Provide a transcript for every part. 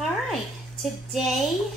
All right, today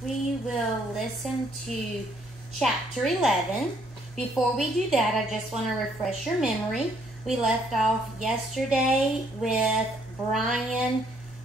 we will listen to chapter 11. Before we do that, I just want to refresh your memory. We left off yesterday with Brian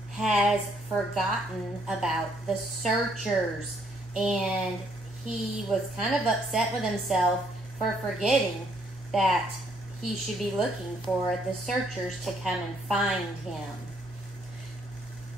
has forgotten about the searchers and he was kind of upset with himself for forgetting that he should be looking for the searchers to come and find him.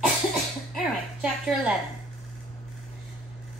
All right, chapter 11.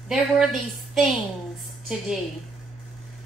There were these things to do.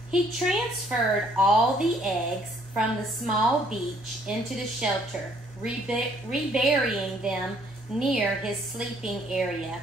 He transferred all the eggs from the small beach into the shelter, reburying them near his sleeping area.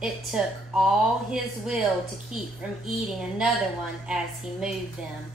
It took all his will to keep from eating another one as he moved them.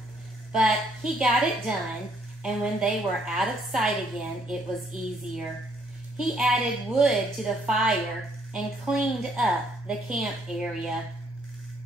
But he got it done, and when they were out of sight again, it was easier. He added wood to the fire and cleaned up the camp area.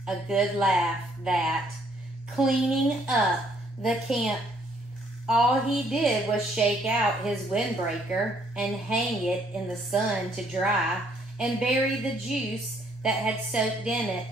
A good laugh, that. Cleaning up the camp. All he did was shake out his windbreaker and hang it in the sun to dry and bury the juice that had soaked in it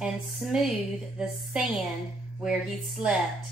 and smooth the sand where he slept.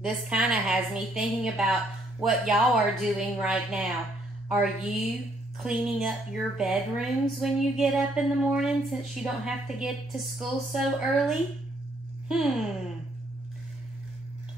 This kind of has me thinking about what y'all are doing right now. Are you cleaning up your bedrooms when you get up in the morning since you don't have to get to school so early? Hmm.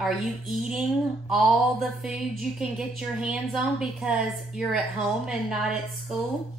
Are you eating all the food you can get your hands on because you're at home and not at school?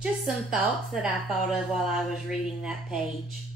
Just some thoughts that I thought of while I was reading that page.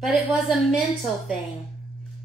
But it was a mental thing.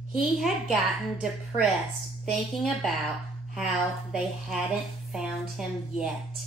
He had gotten depressed thinking about how they hadn't found him yet.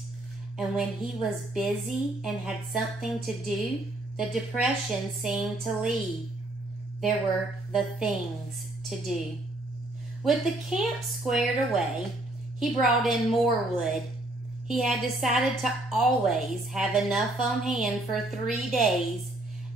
And when he was busy and had something to do, the depression seemed to leave. There were the things to do. With the camp squared away, he brought in more wood. He had decided to always have enough on hand for three days,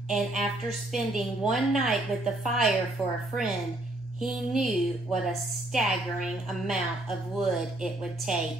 and after spending one night with the fire for a friend, he knew what a staggering amount of wood it would take.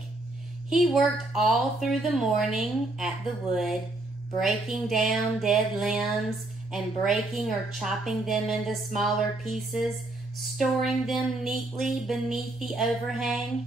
He worked all through the morning at the wood, breaking down dead limbs and breaking or chopping them into smaller pieces, storing them neatly beneath the overhang.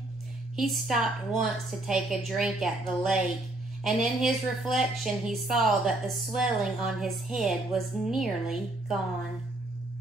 He stopped once to take a drink at the lake, and in his reflection he saw that the swelling on his head was nearly gone.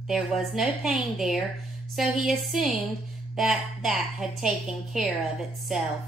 There was no pain there, so he assumed that that had taken care of itself.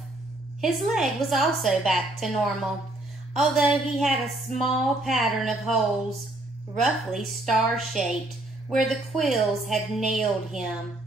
His leg was also back to normal, although he had a small pattern of holes, roughly star shaped, where the quills had nailed him.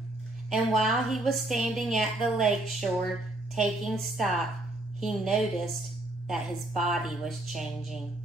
And while he was standing at the lake shore taking stock, he noticed that his body was changing.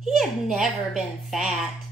He had never been fat,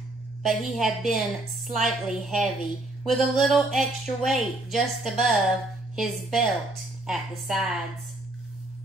but he had been slightly heavy with a little extra weight just above his belt at the sides.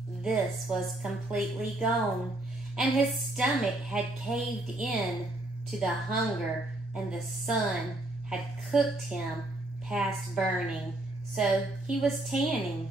This was completely gone, and his stomach had caved in to the hunger, and the sun had cooked him past burning, so he was tanning.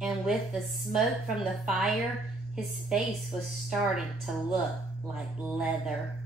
And with the smoke from the fire, his face was starting to look like leather.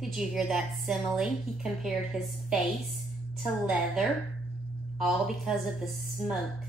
Did you hear that simile? He compared his face to leather, all because of the smoke.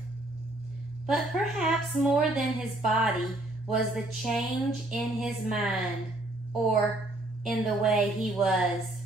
But perhaps more than his body was the change in his mind or in the way he was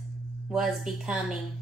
was becoming.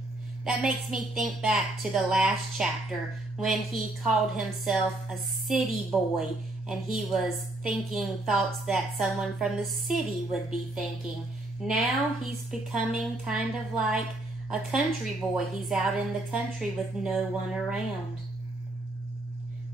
That makes me think back to the last chapter when he called himself a city boy and he was thinking thoughts that someone from the city would be thinking. Now he's becoming kind of like a country boy. He's out in the country with no one around.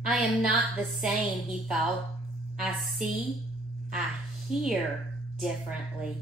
I am not the same, he thought. I see, I hear differently.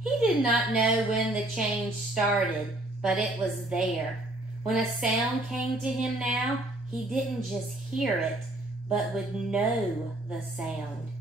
He did not know when the change started, but it was there. When a sound came to him now, he didn't just hear it, but would know the sound.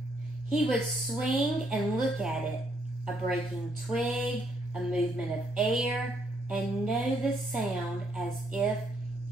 He would swing and look at it a breaking twig, a movement of air, and know the sound as if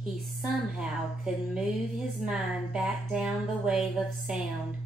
he somehow could move his mind back down the wave of sound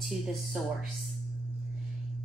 to the source.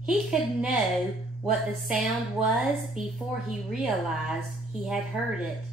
He could know what the sound was before he realized he had heard it.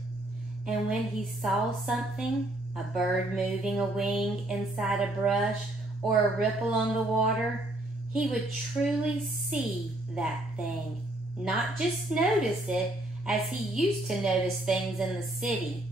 And when he saw something, a bird moving a wing inside a brush or a ripple on the water, he would truly see that thing, not just notice it as he used to notice things in the city.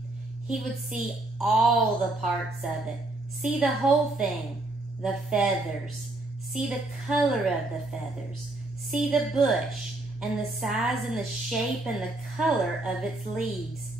He would see all the parts of it, see the whole thing, the feathers, see the color of the feathers, see the bush and the size and the shape and the color of its leaves.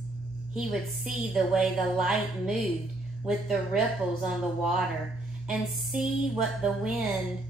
He would see the way the light moved with the ripples on the water and see what the wind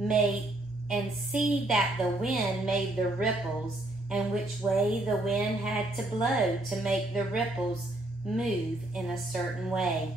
made and see that the wind made the ripples and which way the wind had to blow to make the ripples move in a certain way.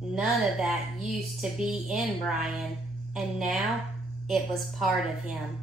None of that used to be in Brian, and now it was part of him.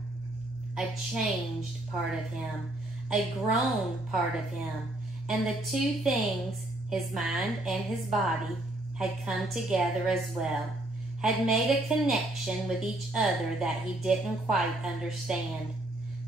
A changed part of him, a grown part of him, and the two things, his mind and his body, had come together as well, had made a connection with each other that he didn't quite understand.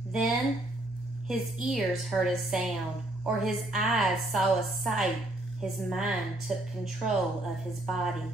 Then his ears heard a sound, or his eyes saw a sight. His mind took control of his body.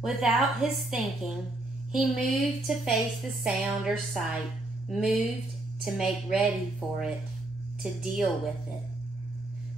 Without his thinking, he moved to face the sound or sight, moved to make ready for it, to deal with it.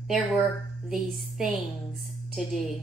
There were these things to do.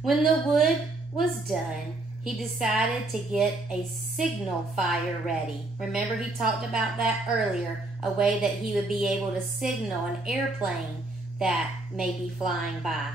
When the wood was done, he decided to get a signal fire ready. Remember, he talked about that earlier a way that he would be able to signal an airplane that may be flying by.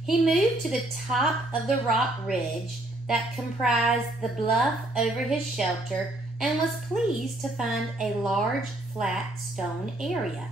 He moved to the top of the rock ridge that comprised the bluff over his shelter and was pleased to find a large flat stone area.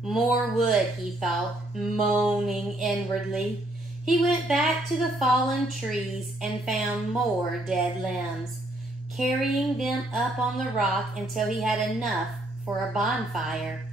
More wood, he thought, moaning inwardly. He went back to the fallen trees and found more dead limbs, carrying them up on the rock until he had enough for a bonfire.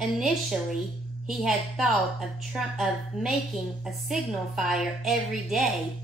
Initially, he had thought of, of making a signal fire every day,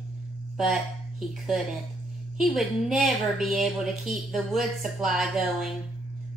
but he couldn't. He would never be able to keep the wood supply going.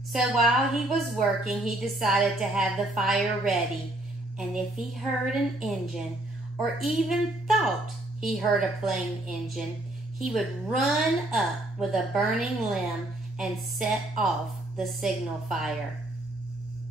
So while he was working, he decided to have the fire ready. And if he heard an engine, or even thought he heard a plane engine, he would run up with a burning limb and set off the signal fire.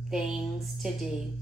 Things to do.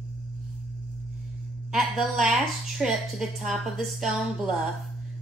At the last trip to the top of the stone bluff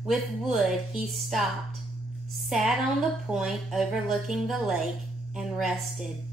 with wood, he stopped, sat on the point overlooking the lake, and rested.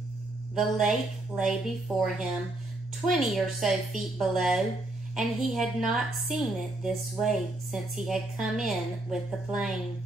The lake lay before him, twenty or so feet below, and he had not seen it this way since he had come in with the plane.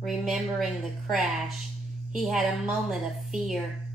Remembering the crash, he had a moment of fear,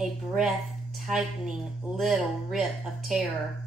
a breath tightening little rip of terror.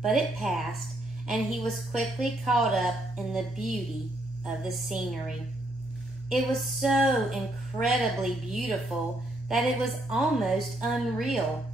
But it passed, and he was quickly caught up in the beauty of the scenery. It was so incredibly beautiful that it was almost unreal.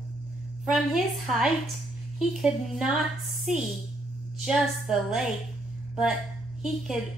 From his height, he could not see just the lake, but he could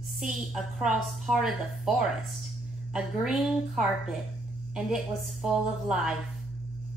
see across part of the forest, a green carpet, and it was full of life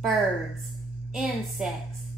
birds, insects.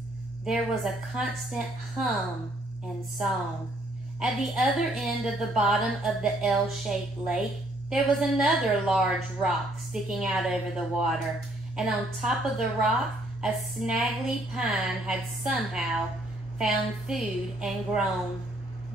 There was a constant hum and song. At the other end of the bottom of the L shaped lake, there was another large rock sticking out over the water, and on top of the rock, a snaggly pine had somehow found food and grown.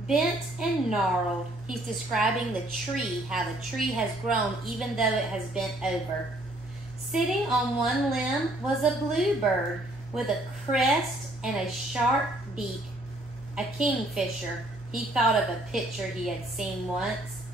Bent and gnarled, he's describing the tree, how the tree has grown even though it has bent over. Sitting on one limb was a bluebird with a crest and a sharp beak, a kingfisher. He thought of a picture he had seen once,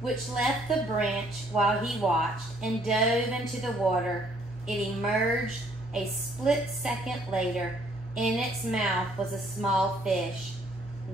which left the branch while he watched and dove into the water. It emerged a split second later in its mouth was a small fish,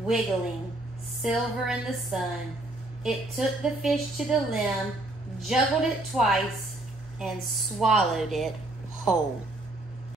wiggling, silver in the sun. It took the fish to the limb, juggled it twice, and swallowed it whole.